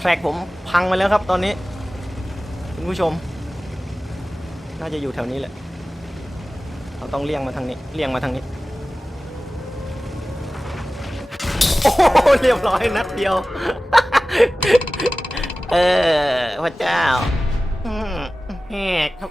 แทร็กผมพังไปแล้วครับตอนนี้ คุณผู้ชม น่าจะอยู่แถวนี้แหละเราต้องเลี่ยงมาทางนี้เลี่ยงมาทางนี้ โอ้โหเรียบร้อยนัดเดียว เออพระเจ้าแหกครับ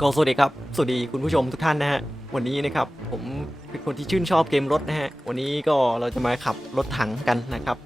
ก็สวัสดีครับ สวัสดีคุณผู้ชมทุกท่านนะฮะ วันนี้นะครับผมเป็นคนที่ชื่นชอบเกมรถนะฮะ วันนี้ก็เราจะมาขับรถถังกันนะครับ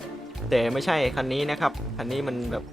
แต่ไม่ใช่คันนี้นะครับ คันนี้มันแบบ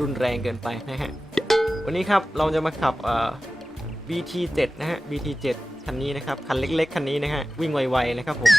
รุนแรงเกินไปนะฮะ วันนี้ครับเราจะมาขับเอ่อ BT7 นะฮะ BT7 คันนี้นะครับ คันเล็ก ๆ คันนี้นะฮะ วิ่งไวๆนะครับผม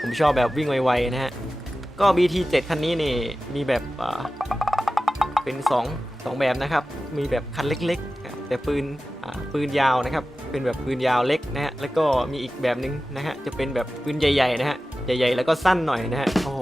ผมชอบแบบวิ่งไวๆนะฮะ ก็ BT7 คันนี้นี่มีแบบเป็น2งแบบนะครับ มีแบบคันเล็กๆ แต่ปืนปืนยาวนะครับ เป็นแบบปืนยาวเล็กนะฮะแล้วก็มีอีกแบบหนึงนะฮะจะเป็นแบบปืนใหญ่ๆนะฮะใหญ่ๆ แล้วก็สั้นหน่อยนะฮะโอ้โห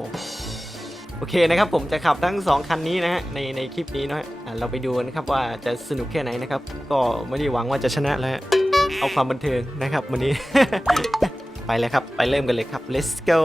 โอเคนะครับผมจะขับทั้ง 2 คันนี้นะฮะในในคลิปนี้นะฮะเราไปดูกันะครับว่าจะสนุกแค่ไหนนะครับ ก็ไม่ได้หวังว่าจะชนะแล้วเอาความบันเทิงนะครับวันนี้ ไปเลยครับไปเริ่มกันเลยครับ let's go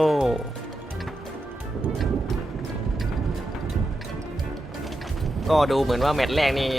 ก็ดูเหมือนว่าแมตช์แรกนี่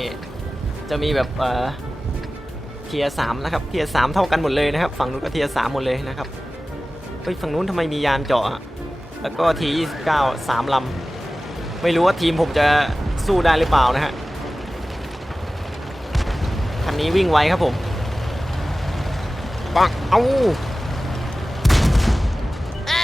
จะมีแบบเอ่อเทียสามนะครับเทียสามเท่ากันหมดเลยนะครับ ฝั่งนู้นก็เทียสามหมดเลยนะครับเฮ้ยฝั่งนู้นทำไมมียานเจาะอะแล้วก็ทียี่สิบเก้าสามลำไม่รู้ว่าทีมผมจะสู้ได้หรือเปล่านะฮะคันนี้วิ่งไวครับผมปังเอ้า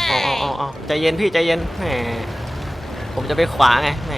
เอาเอาเอาเอาใจเย็นพี่ใจเย็นแหมผมจะไปขวาไงแหม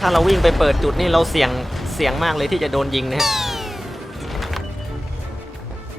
ถ้าเราวิ่งไปเปิดจุดนี่เราเสี่ยงเสี่ยงมากเลยที่จะโดนยิงนะฮะ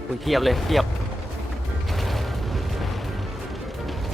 อุ้ยเทียบเลยเทียบ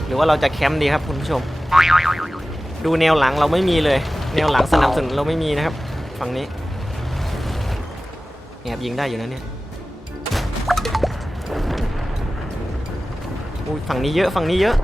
หรือว่าเราจะแคมป์ดีครับคุณผู้ชม ดูแนวหลังเราไม่มีเลย แนวหลังสนับสนุนเราไม่มีนะครับ ฝั่งนี้แอบยิงได้อยู่นะเนี่ยอุ้ยฝั่งนี้เยอะฝั่งนี้เยอะ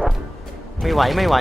ไม่ไหวไม่ไหว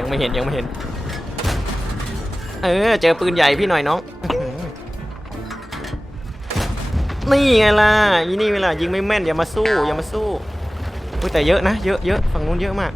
ยังไม่เห็นยังไม่เห็น เออ เจอปืนใหญ่พี่หน่อยน้องอื้อหือนี่ไงล่ะยี่นี่เวลายิงไม่แม่นอย่ามาสู้อย่ามาสู้อุ้ยแต่เยอะนะเยอะเยอะฝั่งนู้นเยอะมาก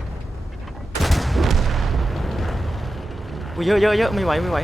อุ้ยเยอะเยอะเยอะไม่ไหวไม่ไหว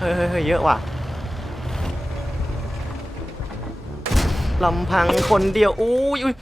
เฮ้ยเฮ้ยเฮ้ยเยอะว่ะ ลำพังคนเดียวอุ้ยอุ้ย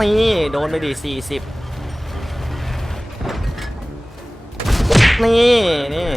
นี่โดนไปดิสี่สิบนี่นี่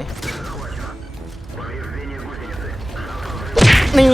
นี่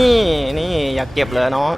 นี่อยากเก็บเลยน้อง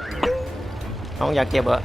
น้องอยากเก็บเหรอ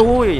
อุ้ย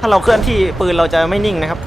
ถ้าเราเคลื่อนที่ปืนเราจะไม่นิ่งนะครับ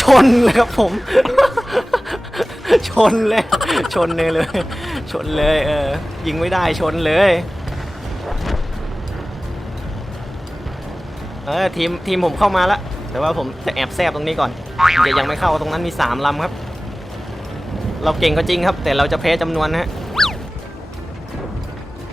ชนเลยครับผม ชนเลย ชนเลยเลย ชนเลย เออ ยิงไม่ได้ชนเลย เออทีมทีมผมเข้ามาแล้วแต่ว่าผมจะแอบแซบตรงนี้ก่อนเดี๋ยวยังไม่เข้าตรงนั้นมีสามลำครับ เราเก่งก็จริงครับ แต่เราจะแพ้จำนวนนะฮะ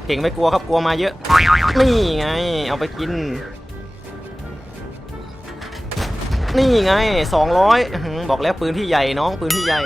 เก่งไม่กลัวครับกลัวมาเยอะ นี่ไง เอาไปกิน นี่ไงสองร้อยบอกแล้วปืนพี่ใหญ่น้องปืนพี่ใหญ่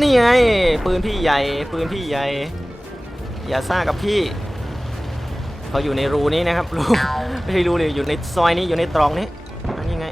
นี่ไง ปืนพี่ใหญ่ ปืนพี่ใหญ่ อย่าซ่ากับพี่ เขาอยู่ในรูนี้นะครับ รูไม่ใช่รูเลยอยู่ในซอยนี้อยู่ในตรองนี้ อันนี้ไง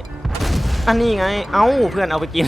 อันนี้ไง เอ้าเพื่อนเอาไปกิน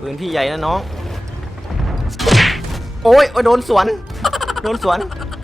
ปืนพี่ใหญ่นะน้อง โอ้ยโอ้ยโดนสวน โดนสวน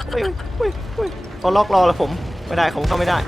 โอ้ยโอ้ยโอ้ยเขาล็อกรอแล้วผม ไม่ได้ผมเข้าไม่ได้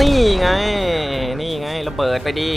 นี่ไง นี่ไงระเบิดไปดิ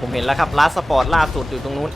ผมเห็นแล้วครับลาสปอร์ตล่าสุดอยู่ตรงนู้น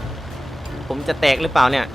ผมจะแตกหรือเปล่าเนี่ย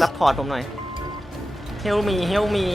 ซัพพอร์ตผมหน่อย เฮลมี เฮลมี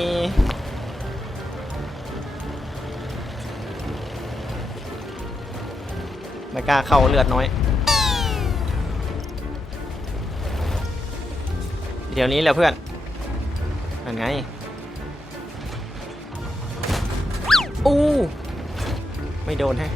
ไม่กล้าเข้าเลือดน้อย เดี๋ยวนี้แหละเพื่อนนั่นไงอู้ไม่โดนแฮะ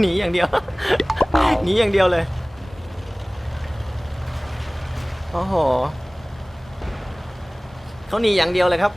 หนีอย่างเดียว หนีอย่างเดียวเลย โอ้โห เขาหนีอย่างเดียวเลยครับ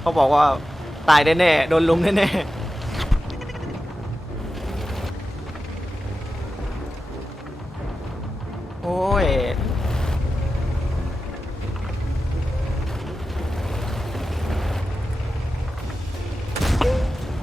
เขาบอกว่าตายแน่ๆ โดนลุมแน่ๆ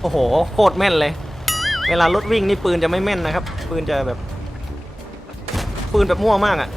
อ้โหโคตรแม่นเลย เวลารถวิ่งนี่ปืนจะไม่แม่นนะครับ ปืนจะแบบ ปืนแบบมั่วมากอะ่ะ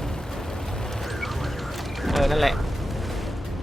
เออ นั่นแหละ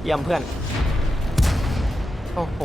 เยี่ยมเพื่อน โอ้โห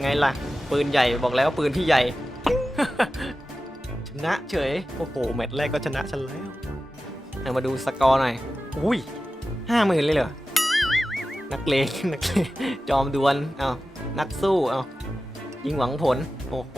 ไงล่ะ ปืนใหญ่บอกแล้วปืนที่ใหญ่ ชนะเฉย โอ้โห แมตช์แรกก็ชนะฉันแล้วเอามาดูสกอร์หน่อย อุ้ยห้าหมื่นเลยเหรอ นักเลงนักเลงจอมดวล เอานักสู้ เอา ยิงหวังผล โอ้โห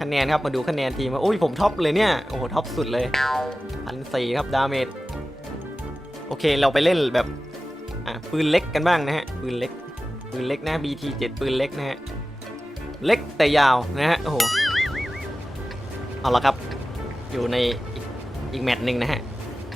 คะแนนครับ มาดูคะแนนทีมว่าโอ้ยผมท็อปเลยเนี่ย โอ้โหท็อปสุดเลยพันสี่ครับดาเมจ โอเคเราไปเล่นแบบ อะปืนเล็กกันบ้างนะฮะ ปืนเล็ก ปืนเล็กนะ BT 7 ปืนเล็กนะฮะ เล็กแต่ยาวนะฮะ โอ้โห เอาละครับ อยู่ในอีกแมตช์หนึ่งนะฮะ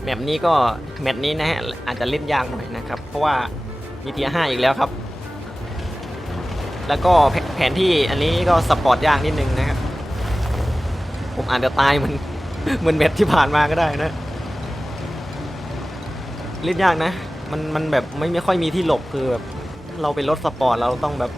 แมปนี้ก็แมตช์นี้นะฮะอาจจะเล่นยากหน่อยนะครับ เพราะว่ามีเทียห้าอีกแล้วครับ แล้วก็แผนที่อันนี้ก็สปอร์ตยากนิดนึงนะครับ ผมอาจจะตายเหมันเหมือนแมตช์ที่ผ่านมาก็ได้นะเล่นยากนะ มันมันแบบไม่ไม่ค่อยมีที่หลบคือแบบเราเป็นรถสปอร์ตเราต้องแบบ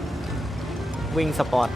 วิ่งสปอร์ต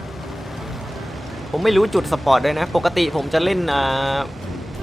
ผมไม่รู้จุดสปอร์ตด้วยนะ ปกติผมจะเล่น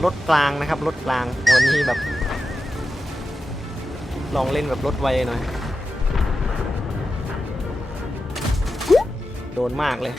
รถกลางนะครับรถกลางวันนี้แบบ ลองเล่นแบบรถไวหน่อย ดนมากเลย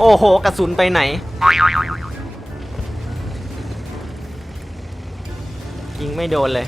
โอ้โห กระสุนไปไหน ยิงไม่โดนเลย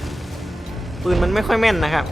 ปืนมันไม่ค่อยแม่นนะครับ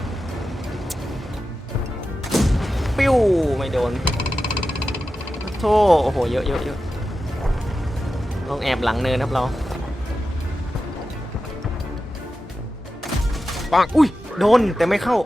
ปิ้ว ไม่โดนโธ่โอ้โห เยอะเยอะเยอะลองแอบหลังเนินครับเราปังอุ้ย โดน แต่ไม่เข้า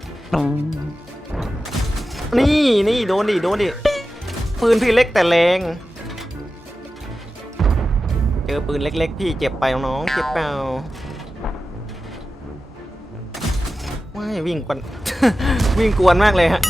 นี่นี่โดนดิ โดนดิ ปืนพี่เล็กแต่แรง เจอปืนเล็กๆพี่เจ็บไปน้องเจ็บเปล่าไม่วิ่งกวน วิ่งกวนมากเลยฮะ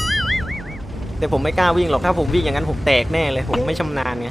แต่ผมไม่กล้าวิ่งหรอกถ้าผมวิ่งอย่างนั้นผมแตกแน่เลย ผมไม่ชำนาญไง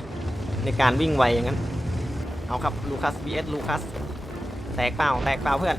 ในการวิ่งไวอย่างนั้น เอาครับลูคัส vs ลูคัส แตกเปล่าแตกเปล่าเพื่อน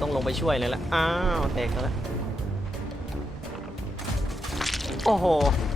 ต้องลงไปช่วยเลยละอ้าวแตกแล้ว โอ้โห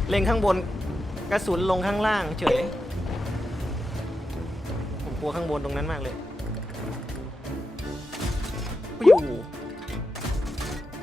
เล็งข้างบน กระสุนลงข้างล่างเฉย ผมกลัวข้างบนตรงนั้นมากเลย ปิ้ว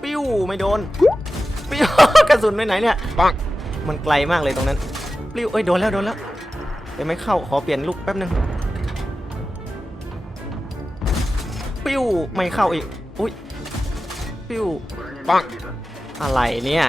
ปิ้ว ไม่โดน ปิ้ว กระสุนไปไหนเนี่ย ปัง มันไกลมากเลยตรงนั้น ปิ้ว เอ้ย โดนแล้วโดนแล้วแต่ไม่เข้า ขอเปลี่ยนลูกแป๊บนึง ปิ้ว ไม่เข้าอีก อุ้ย ปิ้ว ปัง อะไรเนี่ย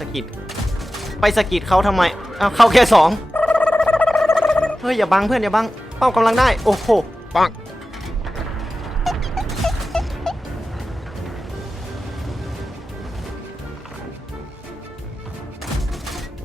สะกิดไปสะกิดเขาทำไมเอาเข้าแค่สองเฮ้ยอย่าบังเพื่อนอย่าบังเป้ากำลังได้ โอ้โหปัง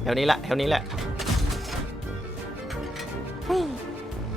แถวนี้แหละแถวนี้แหละ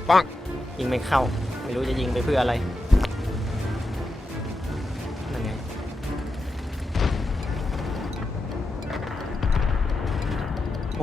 ปังยิงไม่เข้า ไม่รู้จะยิงไปเพื่ออะไร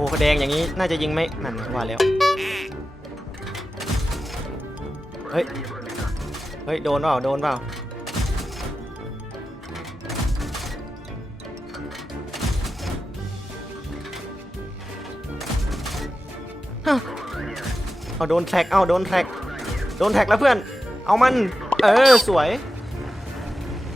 อ้แดงอย่างนี้น่าจะยิงไม่นั่นว่าแล้ว เฮ้ย เฮ้ย โดนเปล่า โดนเปล่า เอาโดนแท็ก เอาโดนแท็ก โดนแท็กแล้วเพื่อน เอามัน เออ สวย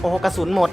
โอ้กระสุนหมด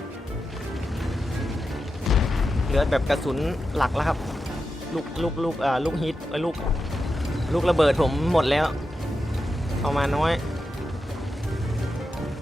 เหลือแบบกระสุนหลักแล้วครับ ลลูกลูกลูกอ่าลูกฮิตเอ้ยลูกลูกระเบิดผมหมดแล้วเอามาน้อย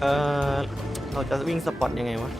เออเราจะวิ่งสปอตยังไงวะ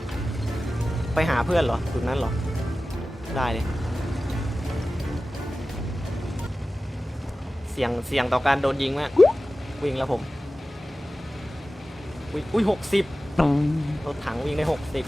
ไปหาเพื่อนเหรอจุดนั้นเหรอ ได้เลย เสี่ยงเสี่ยงต่อการโดนยิงมาก วิ่งแล้วผม อุ๊ยอุ้ยหกสิบรถถังวิ่งได้หกสิบ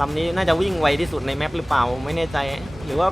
ลำนี้น่าจะวิ่งไวที่สุดในแมปหรือเปล่าไม่แน่ใจ หรือว่า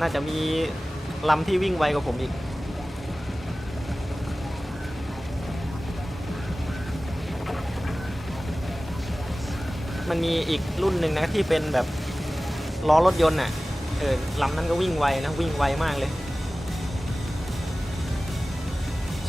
น่าจะมีลำที่วิ่งไวกว่าผมอีก มันมีอีกรุ่นหนึ่งนะที่เป็นแบบล้อรถยนต์อะเออลำนั้นก็วิ่งไวนะวิ่งไวมากเลย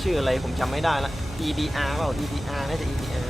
ชื่ออะไรผมจำไม่ได้ละ EDR เปล่า EDR น่าจะ EDR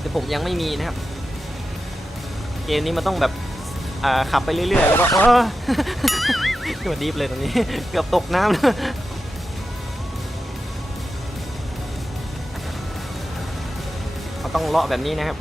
แต่ผมยังไม่มีนะครับ เกมนี้มันต้องแบบขับไปเรื่อยๆ แล้วก็เออตัวดีฟเลยตรงนี้ เกือบตกน้ำเลยเขาต้องเลาะแบบนี้นะครับ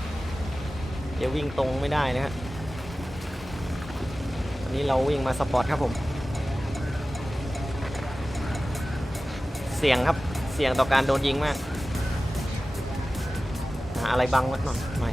เดี๋ยววิ่งตรงไม่ได้นะครับวันนี้เราวิ่งมาสปอร์ตครับผม เสี่ยงครับ เสี่ยงต่อการโดนยิงมาก อะไรบังไว้หน่อยไม่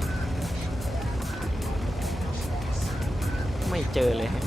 ไม่เจอเลยฮะ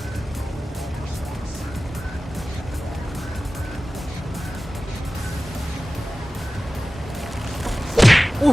อู้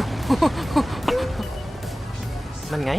นั่นไง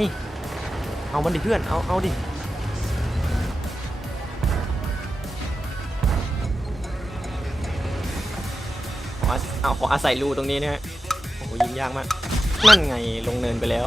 เอามันดิเพื่อน เอา เอาดิ ขอเอาขออาศัยรูตรงนี้นะฮะ โอ้โหยิงยากมาก นั่นไงลงเนินไปแล้ว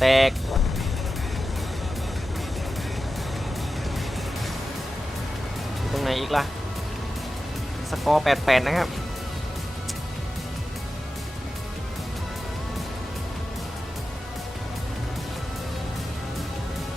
แตก ไหนอีกล่ะ สกอร์ 88 นะครับ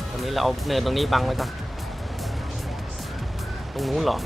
ตอนนี้เราเอาเนินตรงนี้บังไว้ก่อน ตรงนู้นเหรอ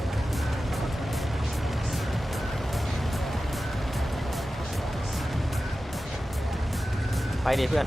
ไปดิเพื่อน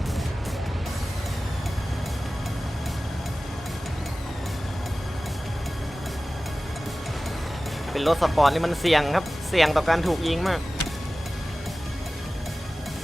เป็นรถสปอร์ตนี่มันเสี่ยงครับ เสี่ยงต่อการถูกยิงมาก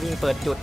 วิ่งเปิดจุด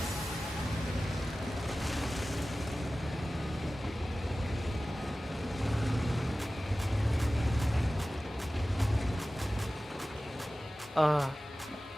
เออ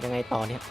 ยังไงต่อเนี่ย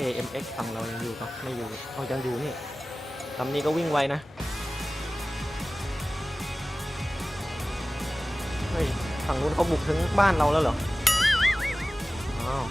AMX ฝั่งเรายังอยู่ปะไม่อยู่เอายังอยู่นี่ ลำนี้ก็วิ่งไวนะ เฮ้ย ฝั่งนู้นเขาบุกถึงบ้านเราแล้วเหรอ อ้าว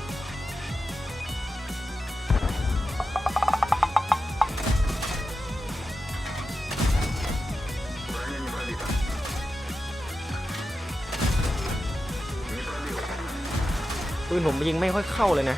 ปืนผมยิงไม่ค่อยเข้าเลยนะ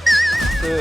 คือ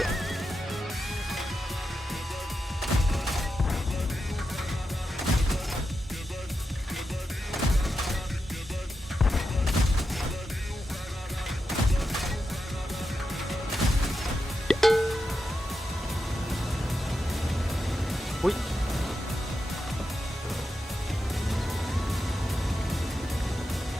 อุ้ย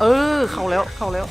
เออ เข้าแล้วเข้าแล้ว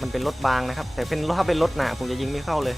มันเป็นรถบางนะครับ แต่เป็นถ้าเป็นรถหนาผมจะยิงไม่เข้าเลย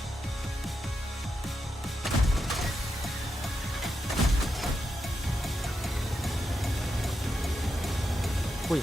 อุ้ย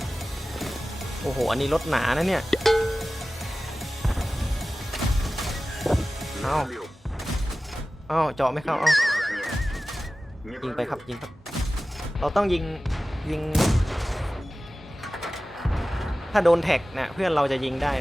โอ้โห อันนี้รถหนานะเนี่ย เอาเอาเจาะไม่เข้าเอายิงไปครับยิงครับ เราต้องยิงยิง ถ้าโดนแท็กนะเพื่อนเราจะยิงได้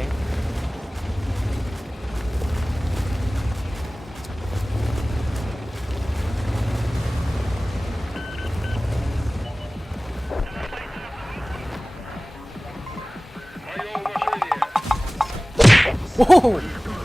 โอ้โห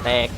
แตก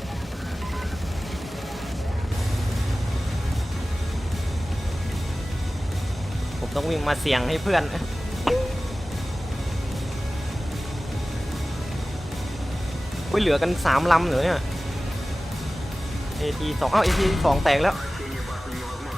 ต้องวิ่งมาเสี่ยงให้เพื่อน เฮ้ยเหลือกันสามลำเหรอเนี่ยเอทีสองเอ้าเอทีสองแตกแล้ว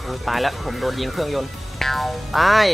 โอ้ยตายแล้วผมโดนยิงเครื่องยนต์ ตาย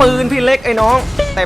ปืนพี่เล็กไอ้น้อง แต่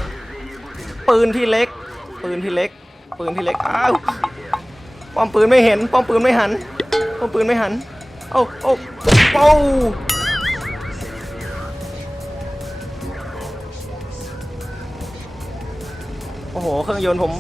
ปืนพี่เล็ก ปืนพี่เล็ก ปืนพี่เล็ก อ้าว ป้อมปืนไม่เห็น ป้อมปืนไม่หัน ป้อมปืนไม่หัน เอาเอาเอ้าโอ้โห เครื่องยนต์ผม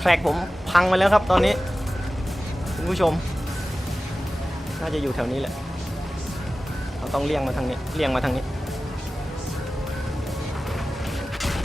แทร็กผมพังไปแล้วครับตอนนี้ คุณผู้ชม น่าจะอยู่แถวนี้แหละ เราต้องเลี่ยงมาทางนี้ เลี่ยงมาทางนี้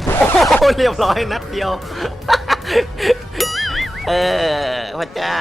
โอ้โหเรียบร้อยนัดเดียว เออพระเจ้า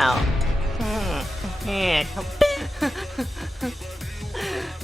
อืมแหกครับ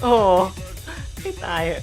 โอ้โหไม่ตายอะ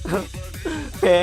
แพ้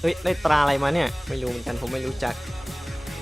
เฮ้ย ได้ตราอะไรมาเนี่ย ไม่รู้เหมือนกันผมไม่รู้จัก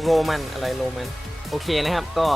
โรมันอะไรโรมัน โอเคนะครับก็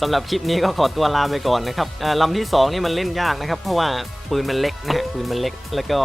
สำหรับคลิปนี้ก็ขอตัวลาไปก่อนนะครับอ่าลำที่ 2 นี่มันเล่นยากนะครับ เพราะว่าปืนมันเล็กนะฮะปืนมันเล็ก แล้วก็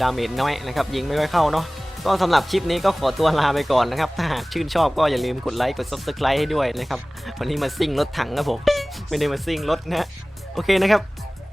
ดาเมจน้อยนะครับ ยิงไม่ค่อยเข้าเนาะ ก็สำหรับคลิปนี้ก็ขอตัวลาไปก่อนนะครับ ถ้าหากชื่นชอบก็อย่าลืมกดไลค์กด subscribe ให้ด้วยนะครับ วันนี้มาซิ่งรถถังครับผม ไม่ได้มาซิ่งรถนะ โอเคนะครับ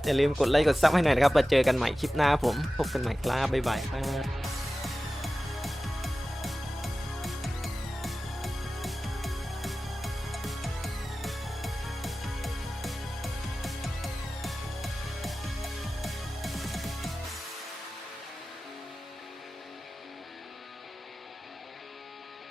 อย่าลืมกดไลค์กดซับให้หน่อยนะครับมาเจอกันใหม่คลิปหน้าผม พบกันใหม่ครับบ๊ายบายครับ